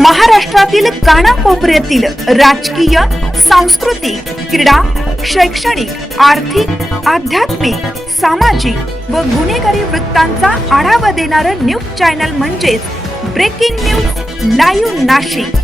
महाराष्ट्रातील कानाकोपऱ्यातील राजकीय सांस्कृतिक क्रीडा शैक्षणिक आर्थिक आध्यात्मिक सामाजिक व गुन्हेगारी वृत्तांचा आढावा देणारं न्यूज चॅनल म्हणजेच ब्रेकिंग न्यूज लाईव्ह नाशिक.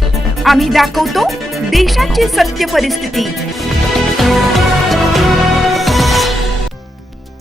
आम्ही दाखवतो देशाची सत्य परिस्थिती.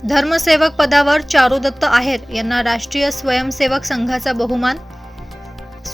धर्मसेवक पदावर चारुदत्त आहेर यांना राष्ट्रीय स्वयंसेवक संघाचा बहुमान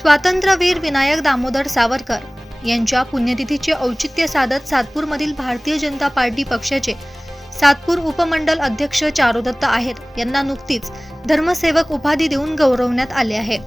स्वातंत्र्यवीर विनायक दामोदर सावरकर यांच्या पुण्यतिथीचे औचित्य साधत सातपूरमधील भारतीय जनता पार्टी पक्षाचे सातपूर उपमंडल अध्यक्ष चारुदत्त आहेत. यांना नुकतीच धर्मसेवक उपाधी देऊन गौरवण्यात आले आहे.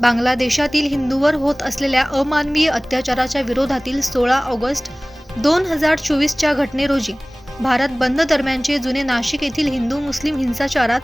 बांगलादेशातील हिंदूवर होत असलेल्या अमानवीय अत्याचाराच्या विरोधातील सोळा ऑगस्ट दोन हजार चोवीसच्या घटनेरोजी भारत बंद दरम्यानचे जुने नाशिक येथील हिंदू मुस्लिम हिंसाचारात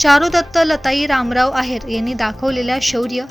चारुदत्त लताई रामराव आहेर यांनी दाखवलेल्या शौर्य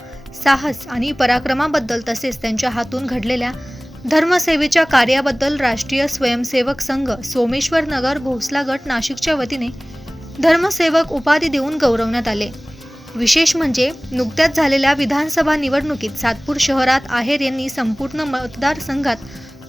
साहस आणि पराक्रमाबद्दल तसेच त्यांच्या हातून घडलेल्या धर्मसेवेच्या कार्याबद्दल राष्ट्रीय स्वयंसेवक संघ सोमेश्वर नगर भोसला गट नाशिकच्या वतीने धर्मसेवक उपाधी देऊन गौरवण्यात आले. विशेष म्हणजे नुकत्याच झालेल्या विधानसभा निवडणुकीत सातपूर शहरात आहेर यांनी संपूर्ण मतदारसंघात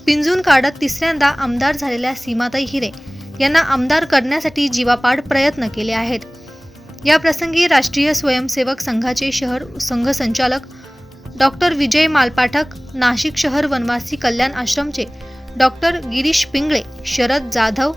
पिंजून काढत तिसऱ्यांदा आमदार झालेल्या सीमाताई हिरे यांना आमदार करण्यासाठी जीवापाड प्रयत्न केले आहेत. याप्रसंगी राष्ट्रीय स्वयंसेवक संघाचे शहर संघ संचालक डॉक्टर विजय मालपाठक नाशिक शहर वनवासी कल्याण आश्रमचे डॉक्टर गिरीश पिंगळे शरद जाधव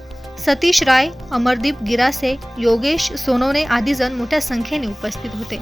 सतीश राय अमरदीप गिरासे योगेश सोनवणे आदी जण मोठ्या संख्येने उपस्थित होते.